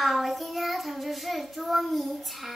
好，我今天要唱的是捉迷藏。